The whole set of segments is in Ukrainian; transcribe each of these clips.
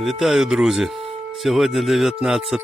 Вітаю, друзі! Сьогодні 19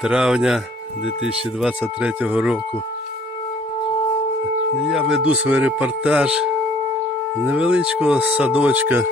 травня 2023 року. Я веду свій репортаж з невеличкого садочка,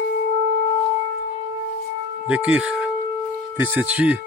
яких тисячі,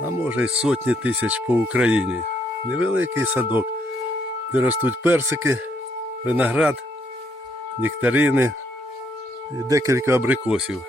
а може й сотні тисяч по Україні. Невеликий садок, де ростуть персики, виноград, нектарини декілька абрикосів.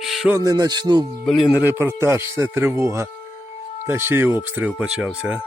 Що не начну, блін, репортаж, це тривога. Та ще й обстріл почався.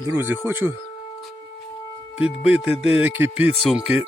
Друзі, хочу підбити деякі підсумки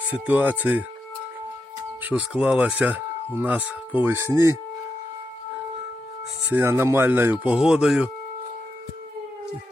ситуації, що склалася у нас по весні з цією аномальною погодою.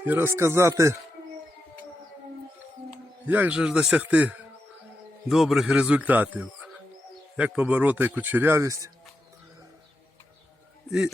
І розказати, як же ж досягти добрих результатів? Як побороти кучерявість і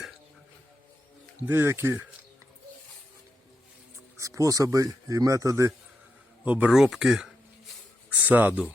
деякі способи і методи обробки саду.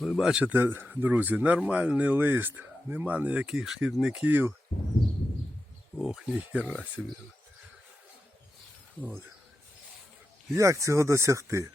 Ви бачите, друзі, нормальний лист, нема ніяких шкідників. Ох, ніхера собі. От. Як цього досягти?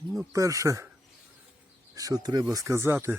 Ну, перше, що треба сказати,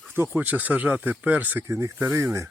хто хоче сажати персики, нектарини,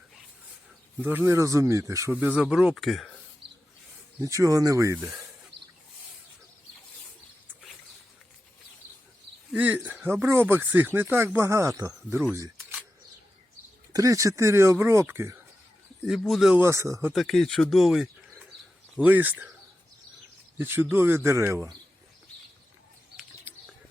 повинні розуміти, що без обробки нічого не вийде. І обробок цих не так багато, друзі. Три-чотири обробки, і буде у вас отакий чудовий лист і чудові дерева.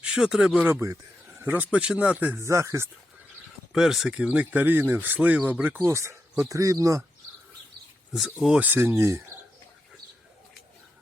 Що треба робити? Розпочинати захист персиків, нектаринів, слив, абрикос потрібно з осені.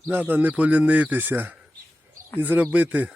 Треба не полінитися і зробити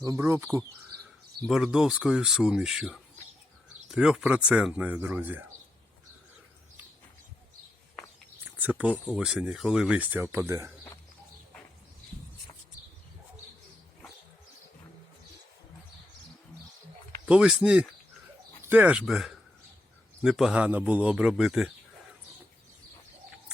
обробку бордовською сумішю. Трьохпроцентною, друзі. Це по осені, коли листя впаде. По весні теж би непогано було обробити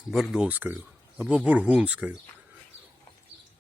бордовською або бургундською.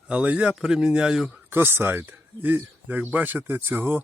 Але я приміняю косайд. І, як бачите, цього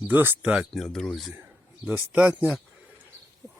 достатньо, друзі. Достатньо.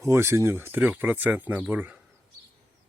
Осінню 3%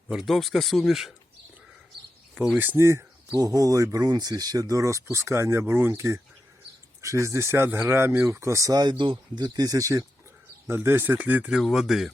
бордовська суміш. По весні по голій брунці ще до розпускання бруньки 60 грамів косайду 2000 на 10 літрів води.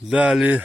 Далі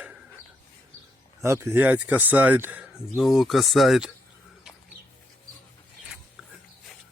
опять косайд, знову косайд.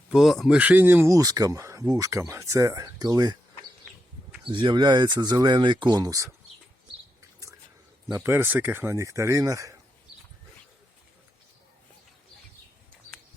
По мишинім вузкам, вушкам, це коли з'являється зелений конус. На персиках, на нектаринах.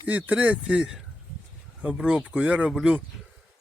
І третю обробку я роблю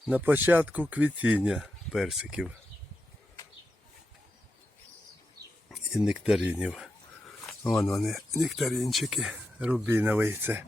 на початку квітіння персиків і нектаринів. Вон вони, нектаринчики, рубіновий це.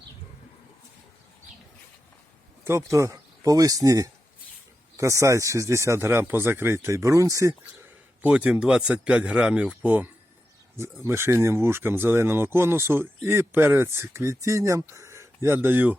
Тобто по весні касать 60 грам по закритій брунці, потім 25 грамів по мишинім вушкам зеленому конусу і перед квітінням я даю.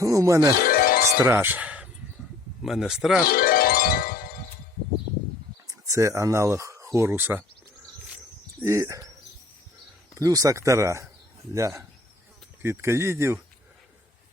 Ну, у мене страж. У мене страж. Це аналог хоруса. І плюс актора для квіткоїдів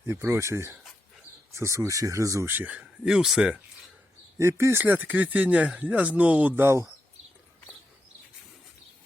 і прочих сосущих гризущих. І все. І після квітіння я знову дав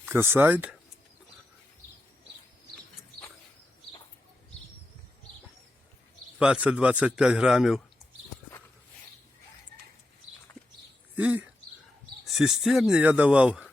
касайд. Двадцять 25 грамів. І системні я давав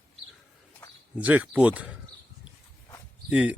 джекпот і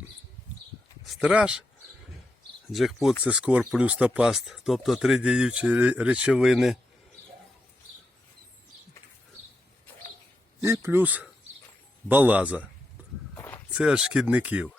страж. Джекпот це скор плюс топаст, тобто три діючі речовини. І плюс балаза. Це від шкідників.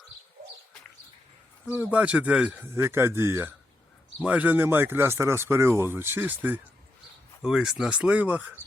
Ну, ви бачите, яка дія. Майже немає клястеросперіозу. Чистий лист на сливах,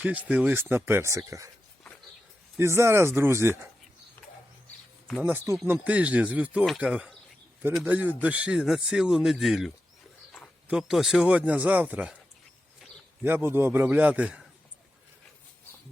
чистий лист на персиках. І зараз, друзі, на наступному тижні з вівторка передають дощі на цілу неділю. Тобто сьогодні-завтра я буду обробляти,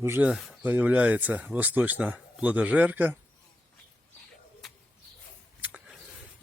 вже з'являється восточна плодожерка.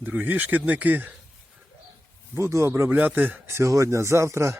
Другі шкідники буду обробляти сьогодні-завтра.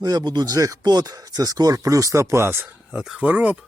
Ну, я буду джекпот, це скор плюс топаз від хвороб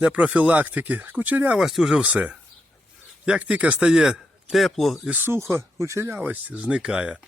для профілактики. Кучерявость уже все. Як тільки стає тепло і сухо, кучерявость зникає.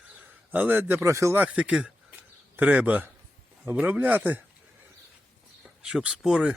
Але для профілактики треба обробляти, щоб спори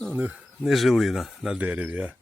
ну, не, не жили на, на дереві, а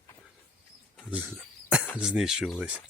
знищувались.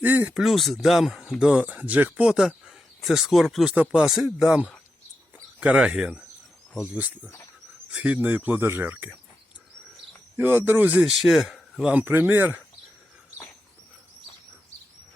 І плюс дам до джекпота, це скор плюс топаз, і дам караген від східної плодожерки. І от, друзі, ще вам примір,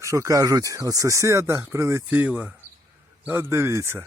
що кажуть, від сусіда прилетіло. От дивіться.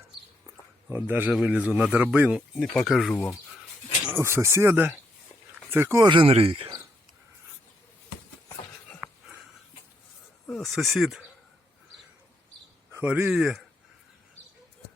От навіть вилізу на драбину, не покажу вам. У сусіда це кожен рік. Сусід хворіє,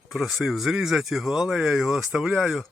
просив зрізати його, але я його оставляю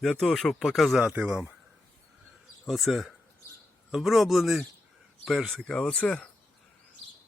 для того, щоб показати вам. Оце оброблений персик, а оце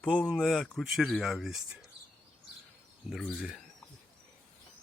повна кучерявість, друзі.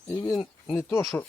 І він не то, що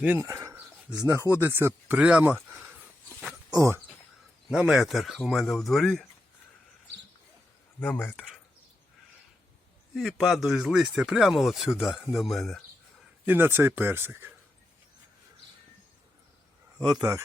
він знаходиться прямо о, на метр у мене в дворі. На метр. І падаю з листя прямо от сюди до мене. І на цей персик. Отак.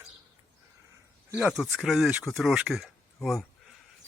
Я тут з краєчку трошки вон,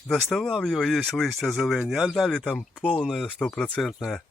доставав його, є листя зелені, а далі там повна стопроцентна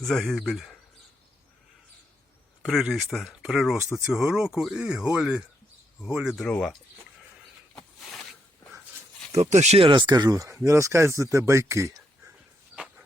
загибель приріста, приросту цього року і голі, голі дрова. Тобто ще раз кажу, не розказуйте байки.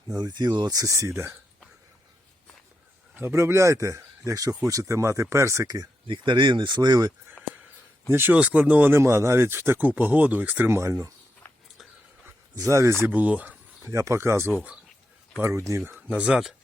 Налетіло від сусіда. Обробляйте, якщо хочете мати персики, нектарини, сливи. Нічого складного нема, навіть в таку погоду екстремальну. Завязі було, я показував пару днів назад,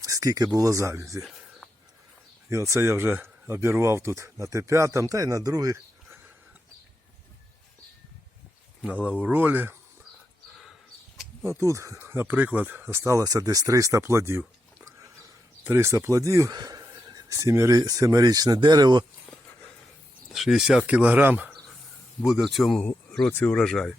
скільки було завязі. І оце я вже обірвав тут на Т5 та й на других, на лауролі. Ну тут, наприклад, залишилося десь 300 плодів. 300 плодів, семирічне дерево, 60 кг буде в цьому році урожай.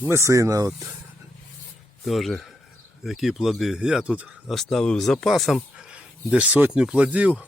Месина от теж які плоди. Я тут оставив запасом десь сотню плодів,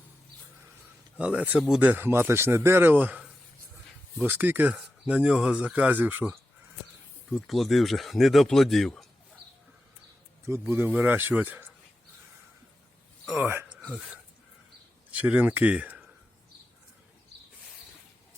але це буде маточне дерево, бо скільки на нього заказів, що тут плоди вже не до плодів. Тут будемо вирощувати ой, черенки.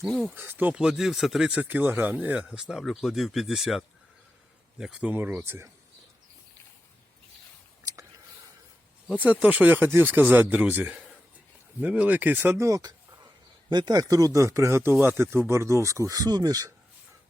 Ну, 100 плодів це 30 кг. Ні, я ставлю плодів 50, як в тому році. Оце те, що я хотів сказати, друзі. Невеликий садок. Не так трудно приготувати ту бордовську суміш.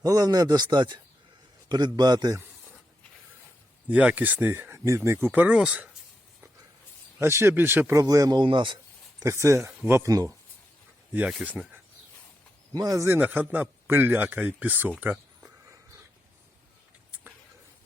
Головне достати, придбати якісний мідний купорос. А ще більше проблема у нас, так це вапно якісне. В магазинах одна пиляка і пісок.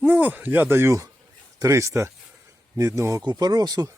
Ну, я даю 300 мідного купоросу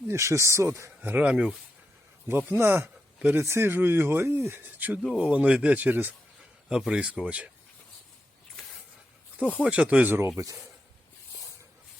і 600 грамів вапна, перециджую його і чудово воно йде через оприскувач. Хто хоче, той зробить.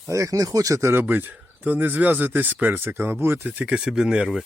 А як не хочете робити, то не зв'язуйтесь з персиком, а будете тільки собі нерви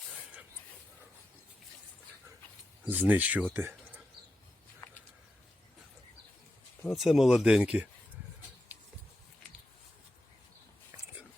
знищувати. Оце молоденькі.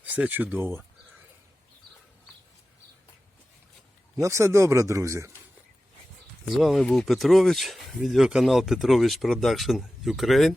Все чудово. На все добре, друзі. З вами був Петрович, відеоканал Петрович Продакшн Ukraine.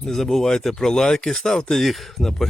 Не забувайте про лайки, ставте їх на по...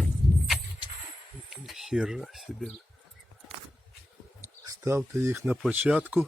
Хера собі. Ставте їх на початку.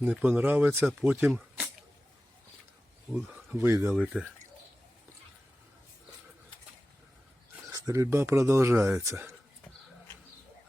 Не понравиться, потім видалите. Стрільба продовжується.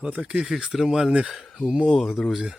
В таких екстремальних умовах, друзі.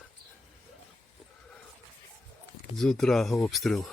З утра обстріл.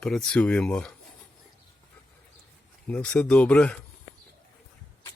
Працюємо. На все добре.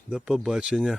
До побачення.